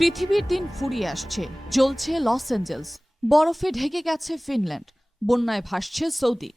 পৃথিবীর দিন ফুরিয়ে আসছে, জ্বলছে লস অ্যাঞ্জেলস, বরফে ঢেকে গেছে ফিনল্যান্ড, বন্যায় ভাসছে সৌদি।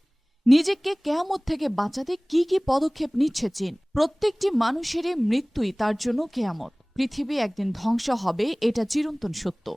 নিজেকে কেয়ামত থেকে বাঁচাতে কি কি পদক্ষেপ নিচ্ছে চীন? প্রত্যেকটি মানুষেরই মৃত্যুই তার জন্য কেয়ামত। পৃথিবী একদিন ধ্বংস হবে, এটা চিরন্তন সত্য।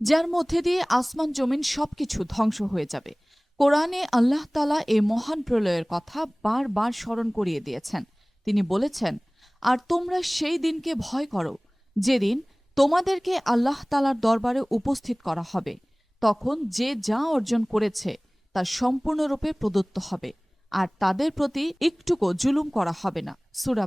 যার মধ্যে দিয়ে আসমান জমিন সবকিছু ধ্বংস হয়ে যাবে। কোরআনে আল্লাহ তালা এই মহান প্রলয়ের কথা বারবার স্মরণ করিয়ে দিয়েছেন। তিনি বলেছেন, আর তোমরা সেই দিনকে ভয় করো, যেদিন তোমাদেরকে আল্লাহ তালার দরবারে উপস্থিত করা হবে। তখন যে যা অর্জন করেছে, তা সম্পূর্ণরূপে প্রদত্ত হবে, আর তাদের প্রতি একটুকু জুলুম করা হবে না। সুরা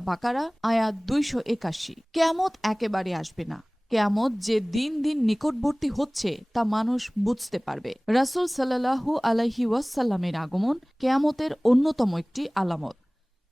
বাকারা, আয়াত দুইশো একাশি। কেয়ামত একেবারে আসবে না। কেয়ামত যে দিন দিন নিকটবর্তী হচ্ছে, তা মানুষ বুঝতে পারবে। রাসুল সাল্লাহু আলাহি ওয়াসাল্লামের আগমন কেয়ামতের অন্যতম একটি আলামত।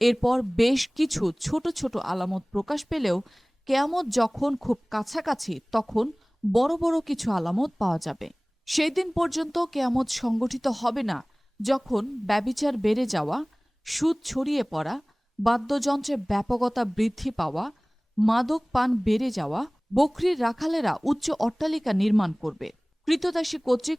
এরপর বেশ কিছু ছোট ছোট আলামত প্রকাশ পেলেও কেয়ামত যখন খুব কাছাকাছি, তখন বড় বড় কিছু আলামত পাওয়া যাবে। সেই দিন পর্যন্ত কেয়ামত সংগঠিত হবে না। যখন ব্যবিচার বেড়ে যাওয়া, সুদ ছড়িয়ে পড়া, বাদ্যযন্ত্রে ব্যাপকতা বৃদ্ধি পাওয়া, মাদক পান বেড়ে যাওয়া, বকরির রাখালেরা উচ্চ অট্টালিকা নির্মাণ করবে। কৃতদাসী কর্তৃক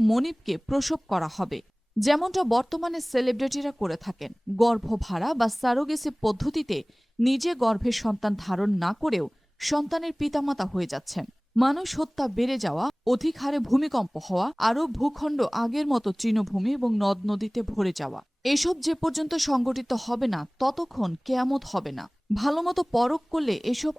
মনিবকে প্রসব করা হবে। যেমনটা বর্তমানে সেলিব্রিটিরা করে থাকেন। গর্ভ ভাড়া বা সারোগেসি পদ্ধতিতে নিজে গর্ভের সন্তান ধারণ না করেও সন্তানের পিতামাতা হয়ে যাচ্ছেন। মানুষ হত্যা বেড়ে যাওয়া, অধিক হারে ভূমিকম্প হওয়া, আরও ভূখণ্ড আগের মতো তৃণভূমি এবং নদ নদীতে ভরে যাওয়া। এসব যে পর্যন্ত সংগঠিত হবে না, ততক্ষণ কেয়ামত হবে না। ভালোমতো পরখ করলে এসব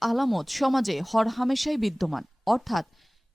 আলামত সমাজে হরহামেশাই বিদ্যমান। অর্থাৎ,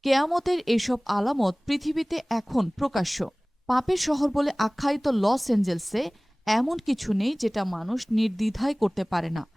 কেয়ামতের এসব আলামত পৃথিবীতে এখন প্রকাশ্য। পাপের শহর বলে আখ্যায়িত লস এঞ্জেলসে এমন কিছু নেই যেটা মানুষ নির্দ্বিধায় করতে পারে না।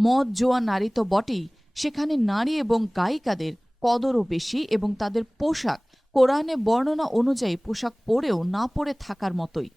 মদ, জোয়া, নারী তো বটেই। সেখানে নারী এবং গায়িকাদের কদরও বেশি এবং তাদের পোশাক, কোরআনে বর্ণনা অনুযায়ী পোশাক পরেও না পরে থাকার মতোই।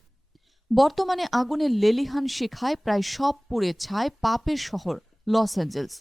বর্তমানে আগুনের লেলিহান শিখায় প্রায় সব পুড়ে ছায় পাপের শহর, লস অ্যাঞ্জেলস।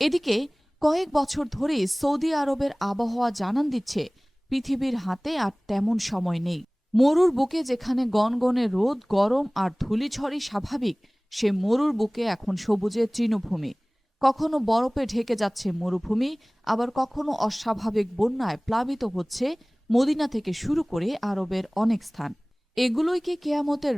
এদিকে কয়েক বছর ধরেই সৌদি আরবের আবহাওয়া জানান দিচ্ছে, পৃথিবীর হাতে আর তেমন সময় নেই। মরুর বুকে যেখানে গনগনে রোদ, গরম আর ধুলিঝড়ই স্বাভাবিক, সে মরুর বুকে এখন সবুজের তৃণভূমি। কখনো বরফে ঢেকে যাচ্ছে মরুভূমি, আবার কখনো অস্বাভাবিক বন্যায় প্লাবিত হচ্ছে মদিনা থেকে শুরু করে আরবের অনেক স্থান। এগুলোই কি কেয়ামতের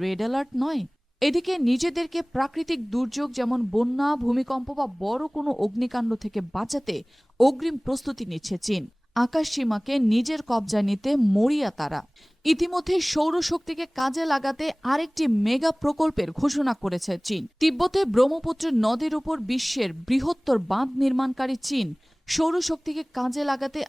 রেড অ্যালার্ট নয়? এদিকে নিজেদেরকে প্রাকৃতিক দুর্যোগ যেমন বন্যা, ভূমিকম্প বা বড় কোনো অগ্নিকাণ্ড থেকে বাঁচাতে অগ্রিম প্রস্তুতি নিচ্ছে চীন। আকাশসীমাকে নিজের কবজায় নিতে মরিয়া তারা। ইতিমধ্যে সৌরশক্তিকে কাজে লাগাতে আরেকটি মেগা প্রকল্পের ঘোষণা করেছে চীন। তিব্বতে ব্রহ্মপুত্র নদীর উপর বিশ্বের বৃহত্তর বাঁধ নির্মাণকারী চীন সৌরশক্তিকে কাজে লাগাতে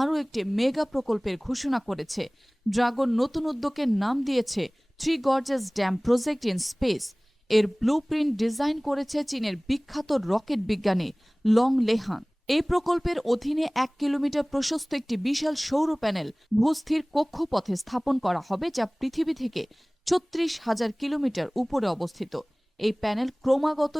আরও একটি মেগা প্রকল্পের ঘোষণা করেছে। ড্রাগন নতুন উদ্যোগের নাম দিয়েছে three Gorges dam project in space. এর ব্লুপ্রিন্ট ডিজাইন করেছে চীনের বিখ্যাত রকেট বিজ্ঞানী লং লেহান। এই প্রকল্পের অধীনে এক কিলোমিটার প্রশস্ত একটি বিশাল সৌর প্যানেল ভূস্থির কক্ষপথে স্থাপন করা হবে, যা পৃথিবী থেকে ছত্রিশ হাজার কিলোমিটার উপরে অবস্থিত। এই প্যানেল ক্রমাগত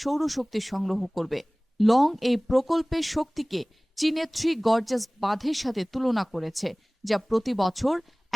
সৌরশক্তি সংগ্রহ করবে। লং এই প্রকল্পের শক্তিকে চীনের থ্রি গর্জাস বাঁধের সাথে তুলনা করেছে, যা প্রতি বছর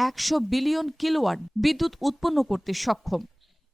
একশো বিলিয়ন কিলোওয়াট বিদ্যুৎ উৎপন্ন করতে সক্ষম।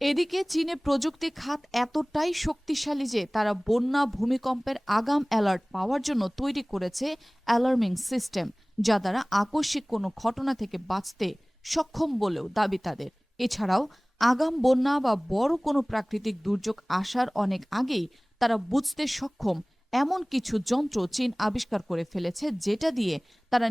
এদিকে চীনে প্রযুক্তি খাত এতটাই শক্তিশালী যে তারা বন্যা ভূমিকম্পের আগাম অ্যালার্ট পাওয়ার জন্য তৈরি করেছে অ্যালার্মিং সিস্টেম, যা দ্বারা আকস্মিক কোনো ঘটনা থেকে বাঁচতে সক্ষম বলেও দাবি তাদের। এছাড়াও, আগাম বন্যা বা বড় কোনো প্রাকৃতিক দুর্যোগ আসার অনেক আগেই তারা বুঝতে সক্ষম। এমন কিছু যন্ত্র চীন আবিষ্কার করে ফেলেছে, যেটা দিয়ে তারা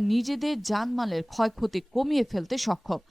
নিজেদের জানমালের ক্ষয়ক্ষতি কমিয়ে ফেলতে সক্ষম।